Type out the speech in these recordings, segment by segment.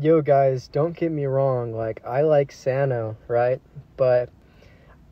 yo guys, don't get me wrong, like I like Sano, right? But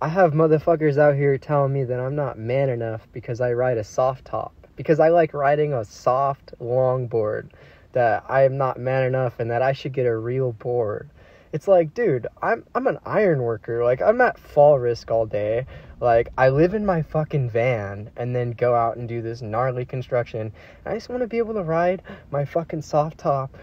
I have motherfuckers out here telling me that I'm not man enough because I ride a soft top. Because I like riding a soft longboard that I am not man enough and that I should get a real board. It's like, dude, I'm I'm an iron worker. Like I'm at fall risk all day. Like I live in my fucking van and then go out and do this gnarly construction. I just want to be able to ride my fucking soft top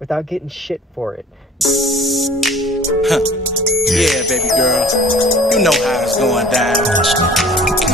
without getting shit for it. Huh. Yeah, baby girl. You know how it's going down.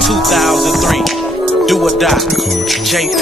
2003. Do or die. JP.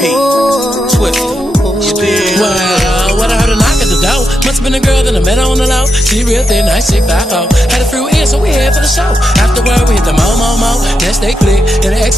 Twista. You. Well, what I heard a knock at the door. Must have been a girl that I met on the low. She real thin, nice chick, five four. Had a few in, so we head for the show. Afterward, we hit the mo mo mo.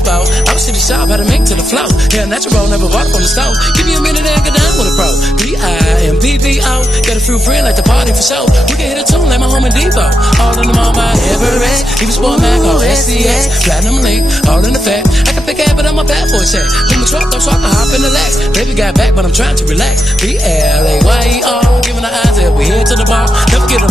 The expo. I was to the shop, had to make to the flow. Yeah, natural, never bought from the stove. Give me a minute and get down with a pro. B I M B B O. Got a few friends like the party for show. We can hit a tune like my home in Depot. All in the mall by Everest. Even Sport Mac oh, on SCS. Platinum Link, all in the fact. I can pick it, but I'm a bad boy check. Put my truck up so I can hop in the Lex. Baby got back, but I'm trying to relax. B L A Y E R. Giving her eyes that we head to the bar. Never get the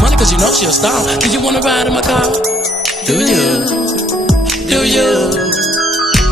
money cause you know she a star. Do you wanna ride in my car? Do you? Do you?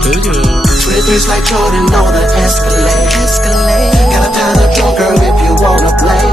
Do like Jordan on the Escalade. Escalade. Got a pound of drunk girl if you. Wanna play.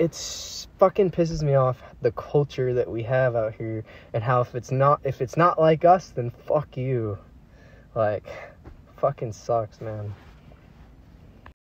it's fucking pisses me off the culture that we have out here and how if it's not if it's not like us then fuck you like fucking sucks man